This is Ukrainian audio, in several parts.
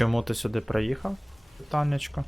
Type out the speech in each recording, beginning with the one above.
Чому ти сюди приїхав? Питаннячко.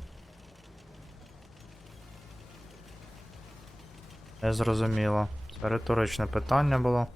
Не зрозуміло. Це риторичне питання було.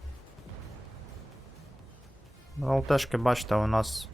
Ну, ЛТшки, бачите, у нас.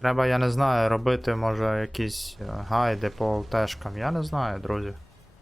Треба, я не знаю, робити, може, якісь е, гайди по ЛТшкам. Я не знаю, друзі.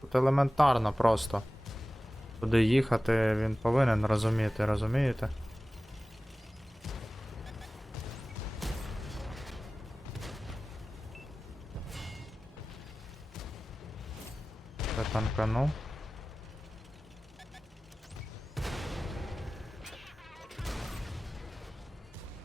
Тут елементарно просто. Куди їхати, він повинен розуміти, розумієте? Це танканув.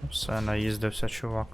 Ну, Все, наїздився, чувак.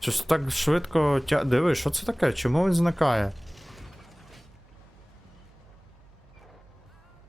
Щось так швидко тя... Диви, що це таке? Чому він зникає?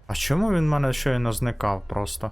А чому він мене щойно зникав просто?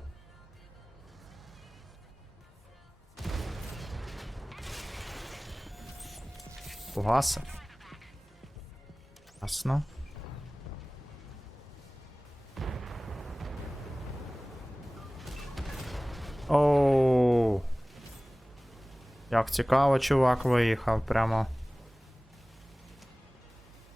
Фугаси. Ясно. Оу. Як цікаво, чувак виїхав прямо.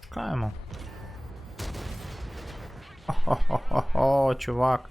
Чекаємо. О, чувак.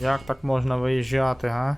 Як так можна виїжджати, га?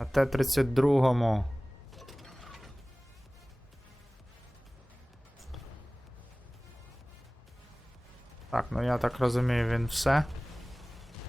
На Т-32. Так, ну я так розумію, він все.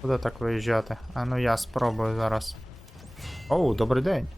Куди так виїжджати? А ну я спробую зараз. Оу, добрий день.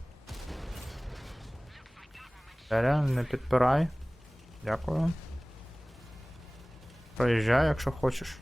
Теря, не підпирай. Дякую. Проїжджай, якщо хочеш.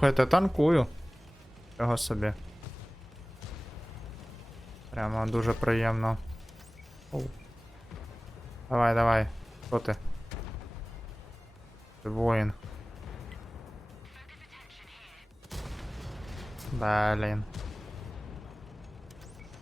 Слухайте, танкую. Чого собі. Прямо дуже приємно. Оу. Давай, давай. Хто ти? Ти воїн. Блін.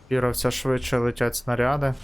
Піровця швидше летять снаряди.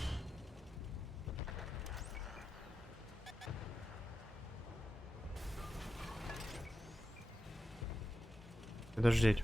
Підождіть.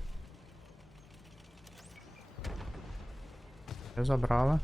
Я забрали.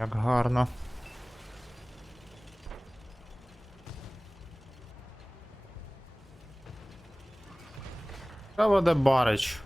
Як гарно. Кого де Барич?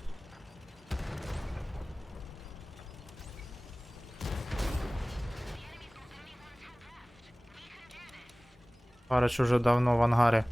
Барич уже давно в ангарі.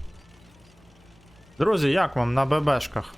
Друзі, як вам на ББшках?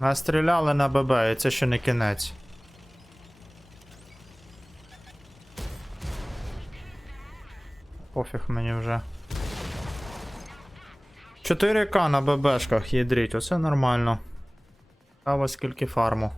Настріляли на ББ, і це ще не кінець. Пофіг мені вже. 4К на ББшках ядріть, оце нормально. А ось скільки фарму.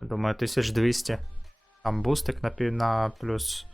Думаю, 1200. Там бустик на, на плюс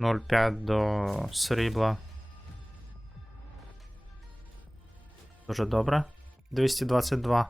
0,5 до срібла. Дуже добре. 222.